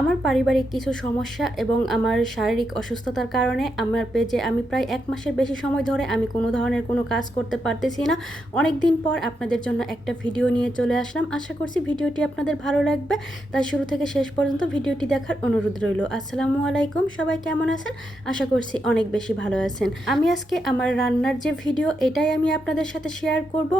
আমার পারিবারিক কিছু সমস্যা এবং আমার শারীরিক অসুস্থতার কারণে আমার পেজে আমি প্রায় এক মাসের বেশি সময় ধরে আমি কোনো ধরনের কোনো কাজ করতে পারতেছি না। অনেক দিন পর আপনাদের জন্য একটা ভিডিও নিয়ে চলে আসলাম। আশা করছি ভিডিওটি আপনাদের ভালো লাগবে। তাই শুরু থেকে শেষ পর্যন্ত ভিডিওটি দেখার অনুরোধ রইল। আসসালামু আলাইকুম, সবাই কেমন আছেন? আশা করছি অনেক বেশি ভালো আছেন। আমি আজকে আমার রান্নার যে ভিডিও, এটাই আমি আপনাদের সাথে শেয়ার করব।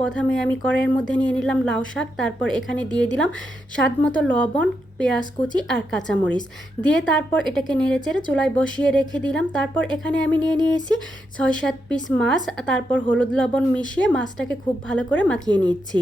প্রথমে আমি কড়াইয়ের মধ্যে নিয়ে নিলাম লাউ শাক, তারপর এখানে দিয়ে দিলাম স্বাদ মতো লবণ পেঁয়াজ, কুচি আর কাঁচামরিচ। দিয়ে তারপর এটাকে নেড়ে চেড়ে চুলায় বসিয়ে রেখে দিলাম। তারপর এখানে আমি নিয়ে নিয়েছি ছয় সাত পিস মাছ। তারপর হলুদ লবণ মিশিয়ে মাছটাকে খুব ভালো করে মাখিয়ে নিচ্ছি।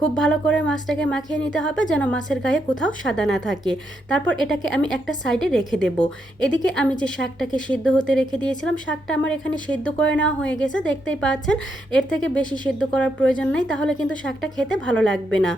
খুব ভালো করে মাছটাকে মাখিয়ে নিতে হবে যেন মাছের গায়ে কোথাও সাদা না থাকে। তারপর এটাকে আমি একটা সাইডে রেখে দেব। এদিকে আমি যে শাকটাকে সেদ্ধ হতে রেখে দিয়েছিলাম, শাকটা আমার এখানে সেদ্ধ করে নেওয়া হয়ে গেছে। দেখতেই পাচ্ছেন, এর থেকে বেশি সেদ্ধ করার প্রয়োজন নেই, তাহলে কিন্তু শাকটা খেতে ভালো লাগবে না।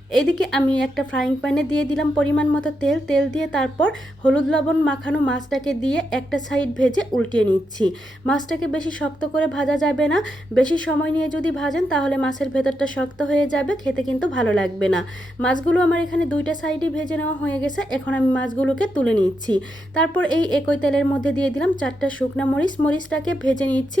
এদিকে আমি একটা ফ্রাইং প্যানে দিয়ে দিলাম পরিমাণ মতো তেল তেল দিয়ে তারপর হলুদ লবণ মাখানো মাছটাকে দিয়ে একটা সাইড ভেজে উল্টিয়ে নিচ্ছি। মাছটাকে বেশি শক্ত করে ভাজা যাবে না। বেশি সময় নিয়ে যদি ভাজেন তাহলে মাছের ভেতরটা শক্ত হয়ে যাবে, খেতে কিন্তু ভালো লাগবে না। মাছগুলো আমার এখানে দুইটা সাইডই ভেজে নেওয়া হয়ে গেছে, এখন আমি মাছগুলোকে তুলে নিচ্ছি। তারপর এই একই তেলের মধ্যে দিয়ে দিলাম চারটা শুকনা মরিচ। মরিচটাকে ভেজে নিচ্ছি।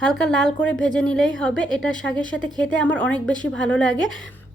হালকা লাল করে ভেজে নিলেই হবে। এটা শাকের সাথে খেতে আমার অনেক বেশি ভালো লাগে।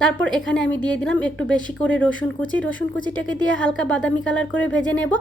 তারপর এখানে আমি দিয়ে দিলাম একটু বেশি করে রসুন কুচি। রসুন কুচিটাকে দিয়ে হালকা বাদামি কালার করে ভেজে নেব।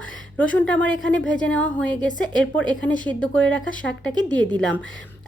রসুনটা আমার এখানে ভেজে নেওয়া হয়ে গেছে। এরপর এখানে সিদ্ধ করে রাখা শাকটাকে দিয়ে দিলাম।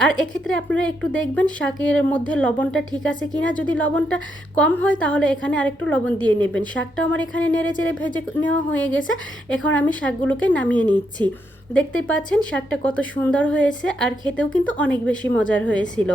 আর এক্ষেত্রে আপনারা একটু দেখবেন শাকের মধ্যে লবণটা ঠিক আছে কি না যদি লবণটা কম হয় তাহলে এখানে আরেকটু লবণ দিয়ে নেবেন। শাকটা আমার এখানে নেড়ে চেড়ে ভেজে নেওয়া হয়ে গেছে। এখন আমি শাকগুলোকে নামিয়ে নিচ্ছি। দেখতে পাচ্ছেন শাকটা কত সুন্দর হয়েছে আর খেতেও কিন্তু অনেক বেশি মজার হয়েছিল।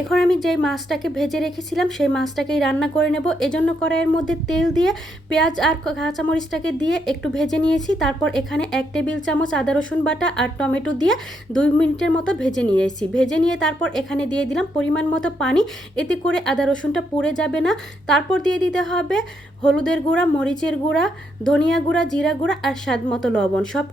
এখন আমি যেই মাছটাকে ভেজে রেখেছিলাম, সেই মাছটাকেই রান্না করে নেব। এজন্য কড়াইয়ের মধ্যে তেল দিয়ে, পেঁয়াজ আর কাঁচামরিচটাকে দিয়ে একটু ভেজে নিয়েছি। তারপর এখানে এক টেবিল চামচ আদা, রসুন বাটা আর টমেটো দিয়ে দুই মিনিটের মতো ভেজে নিয়েছি। ভেজে নিয়ে তারপর এখানে দিয়ে দিলাম পরিমাণ মতো পানি। এতে করে আদা, রসুনটা পুড়ে যাবে না। তারপর দিয়ে দিতে হবে হলুদের গুঁড়া, মরিচের গুঁড়া, ধনিয়া গুঁড়া, জিরা গুঁড়া আর স্বাদ মতো লবণ। সব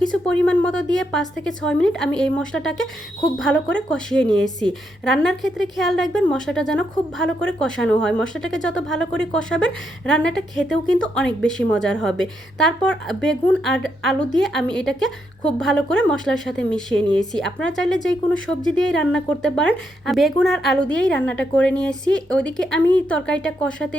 কিছু পরিমাণ মতো দিয়ে পাঁচ থেকে ছয় মিনিট আমি এই মশলাটাকে খুব ভালো করে কষিয়ে নিয়েছি। রান্নার ক্ষেত্রে খেয়াল রাখবেন মশলাটা যেন খুব ভালো করে কষানো হয়। মশলাটাকে যত ভালো করে কষাবেন, রান্নাটা খেতেও কিন্তু অনেক বেশি মজার হবে। তারপর বেগুন আর আলু দিয়ে আমি এটাকে খুব ভালো করে মশলার সাথে মিশিয়ে নিয়েছি। আপনারা চাইলে যে কোনো সবজি দিয়েই রান্না করতে পারেন। বেগুন আর আলু দিয়েই রান্নাটা করে নিয়েছি। ওইদিকে আমি তরকারিটা কষাতে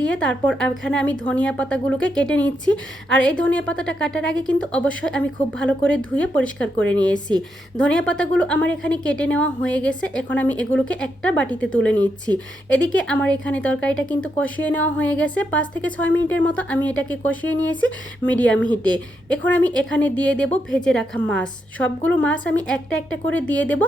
দিয়ে তারপর এখানে আমি ধনিয়া পাতাগুলোকে কেটে নিচ্ছি। আর এই ধনিয়া পাতাটা কাটার আগে কিন্তু অবশ্যই আমি খুব ভালো করে ধুয়ে পরিষ্কার করে নিয়েছি। ধনিয়া পাতাগুলো আমার এখানে কেটে নেওয়া হয়ে গেছে। এখন আমি এগুলোকে একটা বাটিতে তুলে নিচ্ছি। এদিকে আমার এখানে তরকারিটা কিন্তু কষিয়ে নেওয়া হয়ে গেছে। পাঁচ থেকে ছয় মিনিটের মতো আমি এটাকে কষিয়ে নিয়েছি মিডিয়াম হিটে। এখন আমি এখানে দিয়ে দেব ভেজে রাখা মাছ, সবগুলো মাছ আমি একটা একটা করে দিয়ে দেব।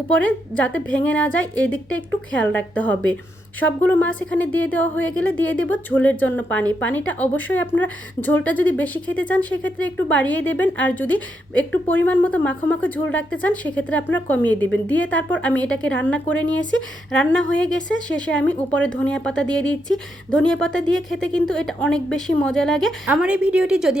উপরে যাতে ভেঙে না যায়, এদিকটা একটু খেয়াল রাখতে হবে। সবগুলো মাছ এখানে দিয়ে দেওয়া হয়ে গেলে দিয়ে দেবো ঝোলের জন্য পানি। পানিটা অবশ্যই আপনারা ঝোলটা যদি বেশি খেতে চান, সেক্ষেত্রে একটু বাড়িয়ে দেবেন। আর যদি একটু পরিমাণ মতো মাখো মাখো ঝোল রাখতে চান, সেক্ষেত্রে আপনারা কমিয়ে দেবেন। দিয়ে তারপর আমি এটাকে রান্না করে নিয়েছি। রান্না হয়ে গেছে। শেষে আমি উপরে ধনিয়া পাতা দিয়ে দিচ্ছি। ধনিয়া পাতা দিয়ে খেতে কিন্তু এটা অনেক বেশি মজা লাগে। আমার এই ভিডিওটি যদি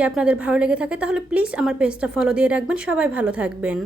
আপনাদের ভালো লেগে থাকে, তাহলে প্লিজ আমার পেজটা ফলো দিয়ে রাখবেন। সবাই ভালো থাকবেন।